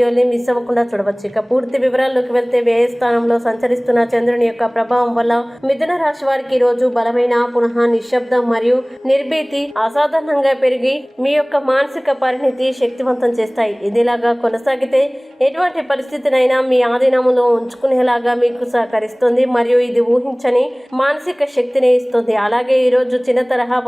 వీడియోని మిస్ అవ్వకుండా చూడవచ్చు. ఇక పూర్తి వివరాల్లోకి వెళ్తే వ్యయ స్థానంలో సంచరిస్తున్న చంద్రుని యొక్క ప్రభావం వల్ల మిథున రాశి వారికి ఈ రోజు బలమైన పునః నిశ్శబ్దం మరియు నిర్భీతి అసాధారణంగా పెరిగి మీ యొక్క మానసిక పరిణితి శక్తివంతం చేస్తాయి. ఇదిలాగా కొనసాగితే ఎటువంటి పరిస్థితినైనా మీ ఆధీనంలో ఉంచుకునేలాగా మీకు సహకరిస్తుంది మరియు ఇది ఊహించని మానసిక శక్తిని ఇస్తుంది. అలాగే ఈరోజు చిన్న తరహా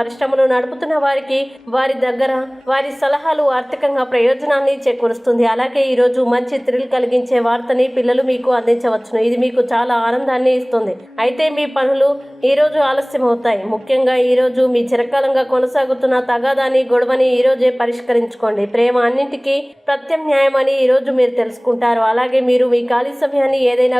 పరిశ్రమలు నడుపుతున్న వారికి వారి దగ్గర వారి సలహాలు ఆర్థికంగా ప్రయోజనాన్ని చేకూరుస్తుంది. అలాగే ఈ రోజు మంచి థ్రిల్ కలిగించే వార్తని పిల్లలు మీకు అందించవచ్చును. ఇది మీకు చాలా ఆనందాన్ని ఇస్తుంది. అయితే మీ పనులు ఈ రోజు ఆలస్యం అవుతాయి ముఖ్యంగా ఈ రోజు మీ చిరకాలంగా కొనసాగుతున్న తగాదాని గొడవని ఈ రోజే పరిష్కరించుకోండి. ప్రేమ అన్నింటికీ ప్రత్యామ్నాయం అని ఈ రోజు మీరు తెలుసుకుంటారు. అలాగే మీరు మీ ఖాళీ సమయాన్ని ఏదైనా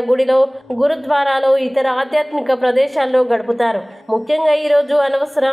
గుడిలో గురుద్వారాలో ఇతర ఆధ్యాత్మిక ప్రదేశాల్లో గడుపుతారు. ముఖ్యంగా ఈ రోజు అనవసర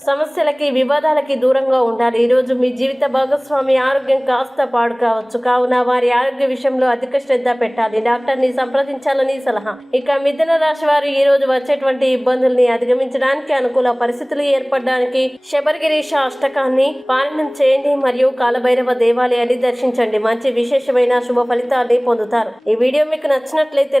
సమస్యలకి వివాదాలకి దూరంగా ఉండాలి. ఈ రోజు మీ జీవిత భాగస్వామి ఆరోగ్యం కాస్త పాడు కావచ్చు. కావున వారి ఆరోగ్య విషయంలో అధిక శ్రద్ధ పెట్టాలి. డాక్టర్ని సంప్రదించాలని సలహా. ఇక మిథున రాశి వారు ఈ రోజు వచ్చేటువంటి ఇబ్బందుల్ని అధిగమించడానికి అనుకూల పరిస్థితులు ఏర్పడడానికి శబరిగిరీష అష్టకాన్ని పాలనం చేయండి మరియు కాలభైరవ దేవాలయాన్ని దర్శించండి. మంచి విశేషమైన శుభ ఫలితాన్ని పొందుతారు. ఈ వీడియో మీకు నచ్చినట్లయితే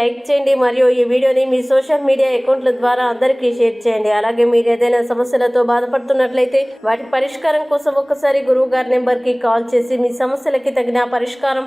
లైక్ చేయండి మరియు ఈ వీడియోని మీ సోషల్ మీడియా అకౌంట్ల ద్వారా అందరికీ షేర్ చేయండి. అలాగే మీరు ఏదైనా సమస్యలతో బాధపడుతున్నట్లయితే వాటి పరిష్కారం కోసం ఒకసారి గురువు గారి నెంబర్కి కాల్ చేసి మీ సమస్యలకి తగిన పరిష్కారం